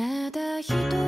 ただ一人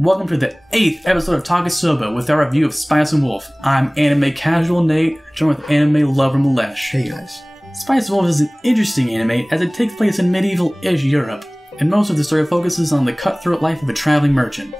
Welcome to the eighth episode of Talkisoba with our review of Spice and Wolf. I'm anime casual Nate, joined with anime lover Malesh. Hey guys. Spice and Wolf is an interesting anime as it takes place in medieval-ish Europe, and most of the story focuses on the cutthroat life of a traveling merchant.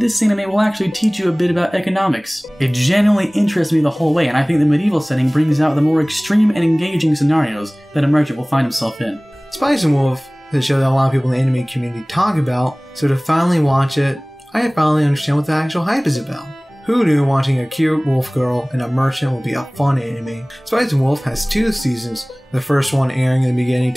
This anime will actually teach you a bit about economics. It genuinely interests me the whole way, and I think the medieval setting brings out the more extreme and engaging scenarios that a merchant will find himself in. Spice and Wolf is a show that a lot of people in the anime community talk about, so to finally watch it, I finally understand what the actual hype is about. Who knew watching a cute wolf girl and a merchant would be a fun anime? Spice and Wolf has two seasons, the first one airing in the beginning of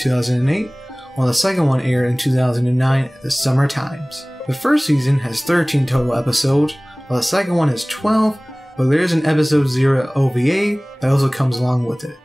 2008, while the second one aired in 2009 at the summer times. The first season has 13 total episodes, while the second one has 12, but there is an episode 0 OVA that also comes along with it.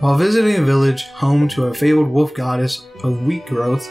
While visiting a village home to a fabled wolf goddess of wheat growth,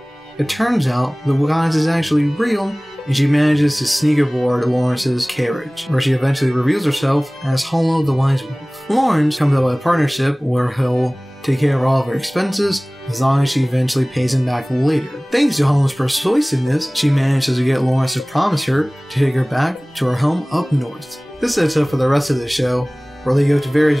it turns out the goddess is actually real and she manages to sneak aboard Lawrence's carriage, where she eventually reveals herself as Holo the Wise Wolf. Lawrence comes up with a partnership where he'll take care of all of her expenses as long as she eventually pays him back later. Thanks to Holo's persuasiveness, she manages to get Lawrence to promise her to take her back to her home up north. This sets up for the rest of the show, where they go to various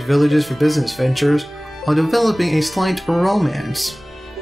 villages for business ventures while developing a slight romance.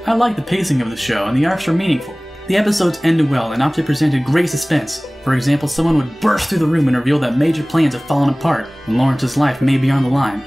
I like the pacing of the show, and the arcs are meaningful. The episodes ended well and often presented great suspense. For example, someone would burst through the room and reveal that major plans have fallen apart, and Lawrence's life may be on the line.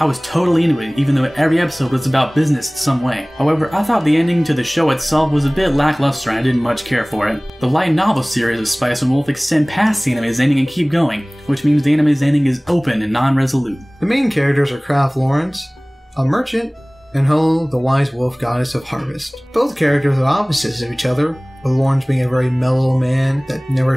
I was totally into it, even though every episode was about business in some way. However, I thought the ending to the show itself was a bit lackluster and I didn't much care for it. The light novel series of Spice and Wolf extend past the anime's ending and keep going, which means the anime's ending is open and non-resolute. The main characters are Kraft Lawrence, a merchant, and Holo, the wise wolf goddess of harvest. Both characters are opposites of each other, with Lawrence being a very mellow man that never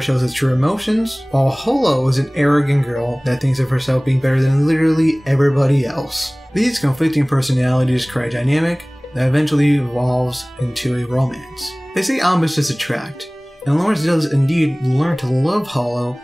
shows his true emotions, while Holo is an arrogant girl that thinks of herself being better than literally everybody else. These conflicting personalities create a dynamic that eventually evolves into a romance. They say opposites attract, and Lawrence does indeed learn to love Holo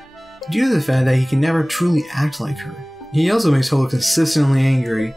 due to the fact that he can never truly act like her. He also makes Holo consistently angry,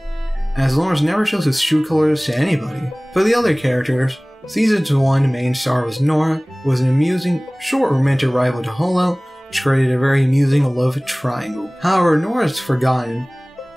as Lawrence never shows his shoe colors to anybody. For the other characters, Season 1 main star was Nora, who was an amusing, short romantic rival to Holo, which created a very amusing love triangle. However, Nora is forgotten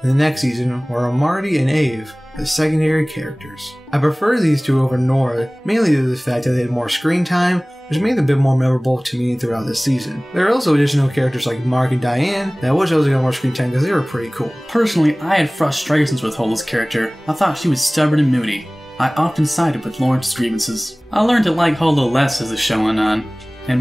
in the next season, where Marty and Ave the secondary characters. I prefer these two over Nora, mainly due to the fact that they had more screen time, which made them a bit more memorable to me throughout the season. There are also additional characters like Mark and Diane that I wish I was got more screen time because they were pretty cool. Personally, I had frustrations with Holo's character. I thought she was stubborn and moody. I often sided with Lawrence's grievances. I learned to like Holo less as the show went on, and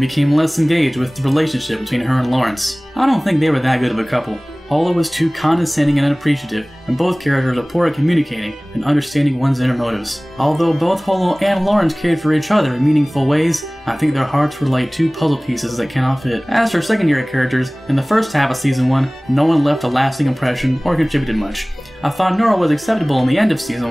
became less engaged with the relationship between her and Lawrence. I don't think they were that good of a couple. Holo was too condescending and unappreciative, and both characters are poor at communicating and understanding one's inner motives. Although both Holo and Lawrence cared for each other in meaningful ways, I think their hearts were like two puzzle pieces that cannot fit. As for secondary characters, in the first half of season 1, no one left a lasting impression or contributed much. I thought Nora was acceptable in the end of season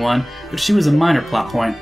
1, but she was a minor plot point.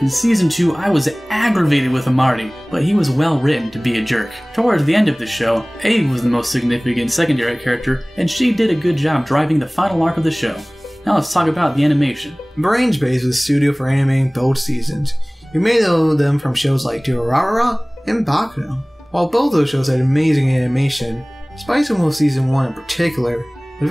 In season 2, I was aggravated with Amarty, but he was well written to be a jerk. Towards the end of the show, Ave was the most significant secondary character, and she did a good job driving the final arc of the show. Now let's talk about the animation. Brains Base was a studio for animating both seasons. You may know them from shows like Durarara and Baccano. While both those shows had amazing animation, Spice and Wolf Season 1 in particular was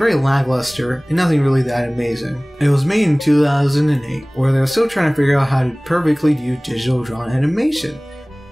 very lackluster and nothing really that amazing. It was made in 2008, where they were still trying to figure out how to perfectly do digital drawn animation.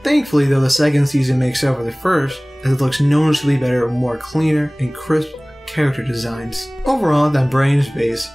Thankfully, though, the second season makes up for the first, as it looks noticeably better with more cleaner and crisp character designs. Overall, that Brains Base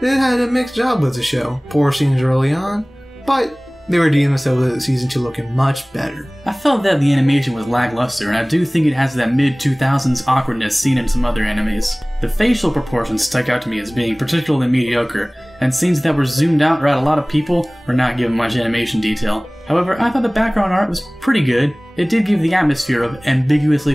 it had a mixed job with the show. Poor scenes early on, but they redeemed themselves with season 2 looking much better. I felt that the animation was lackluster, and I do think it has that mid 2000s awkwardness seen in some other animes. The facial proportions stuck out to me as being particularly mediocre, and scenes that were zoomed out around a lot of people were not given much animation detail. However, I thought the background art was pretty good. It did give the atmosphere of ambiguously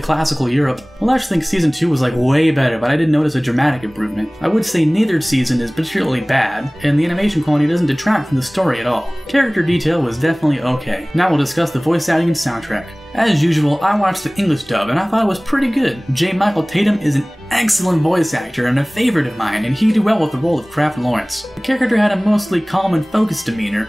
classical Europe. Well, I actually think season 2 was like way better, but I didn't notice a dramatic improvement. I would say neither season is particularly bad, and the animation quality doesn't detract from the story at all. Character detail was definitely okay. Now we'll discuss the voice acting and soundtrack. As usual, I watched the English dub and I thought it was pretty good. J. Michael Tatum is an excellent voice actor and a favorite of mine, and he did well with the role of Kraft Lawrence. The character had a mostly calm and focused demeanor,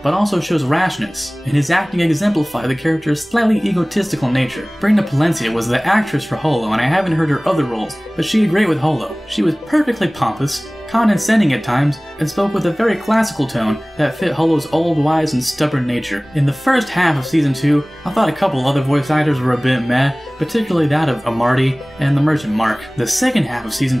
but also shows rashness, and his acting exemplified the character's slightly egotistical nature. Brina Palencia was the actress for Holo, and I haven't heard her other roles, but she did great with Holo. She was perfectly pompous, condescending at times, and spoke with a very classical tone that fit Holo's old, wise, and stubborn nature. In the first half of season 2, I thought a couple other voice actors were a bit meh, particularly that of Amarty and the Merchant Mark. The second half of season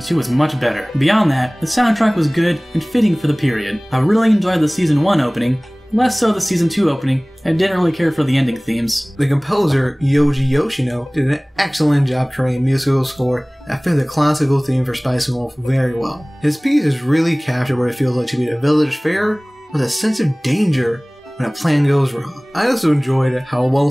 2 was much better. Beyond that, the soundtrack was good and fitting for the period. I really enjoyed the season 1 opening, less so the season 2 opening, and didn't really care for the ending themes. The composer, Yoji Yoshino, did an excellent job creating a musical score that fit the classical theme for Spice and Wolf very well. His pieces really capture what it feels like to be at a village fair with a sense of danger when a plan goes wrong. I also enjoyed how well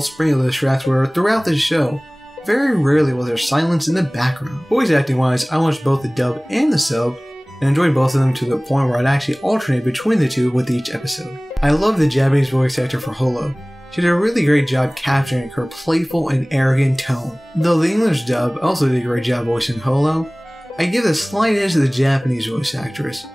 sprinkled the tracks were throughout the show. Very rarely was there silence in the background. Voice acting wise, I watched both the dub and the sub, and enjoyed both of them to the point where I'd actually alternate between the two with each episode. I love the Japanese voice actor for Holo. She did a really great job capturing her playful and arrogant tone. Though the English dub also did a great job voicing Holo, I give a slight edge to the Japanese voice actress.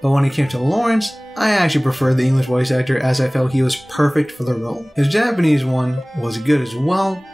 But when it came to Lawrence, I actually preferred the English voice actor as I felt he was perfect for the role. His Japanese one was good as well,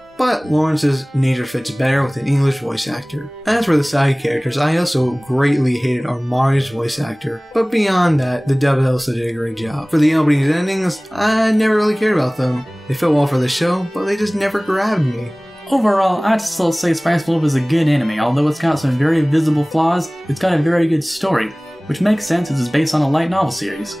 but Lawrence's nature fits better with an English voice actor. As for the side characters, I also greatly hated Armari's voice actor, but beyond that, the dub also did a great job. For the openings endings, I never really cared about them. They fit well for the show, but they just never grabbed me. Overall, I'd still say Spice Wolf is a good anime, although it's got some very visible flaws, it's got a very good story, which makes sense as it's based on a light novel series.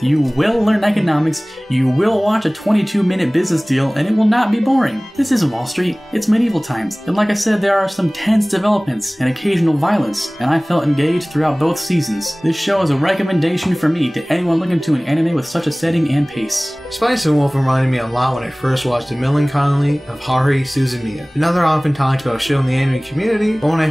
You will learn economics, you will watch a 22 minute business deal, and it will not be boring. This isn't Wall Street, it's medieval times, and like I said, there are some tense developments and occasional violence, and I felt engaged throughout both seasons. This show is a recommendation for me to anyone looking to an anime with such a setting and pace. Spice and Wolf reminded me a lot when I first watched The Melancholy of Haruhi Suzumiya. Another often talked about show in the anime community, but when I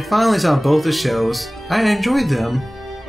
finally saw both the shows, I enjoyed them,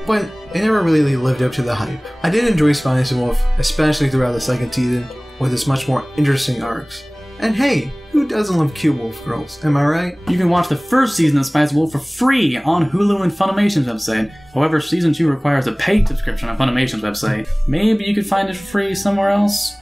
but it never really lived up to the hype. I did enjoy Spice and Wolf, especially throughout the second season, with its much more interesting arcs. And hey, who doesn't love cute wolf girls, am I right? You can watch the first season of Spice Wolf for free on Hulu and Funimation's website. However, season 2 requires a paid subscription on Funimation's website. Maybe you could find it for free somewhere else?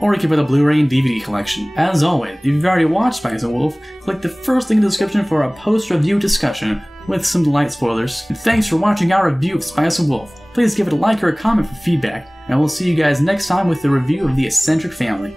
Or you could buy the Blu-ray and DVD collection. As always, if you've already watched Spice Wolf, click the first link in the description for a post-review discussion with some light spoilers. And thanks for watching our review of Spice and Wolf. Please give it a like or a comment for feedback, and we'll see you guys next time with the review of The Eccentric Family.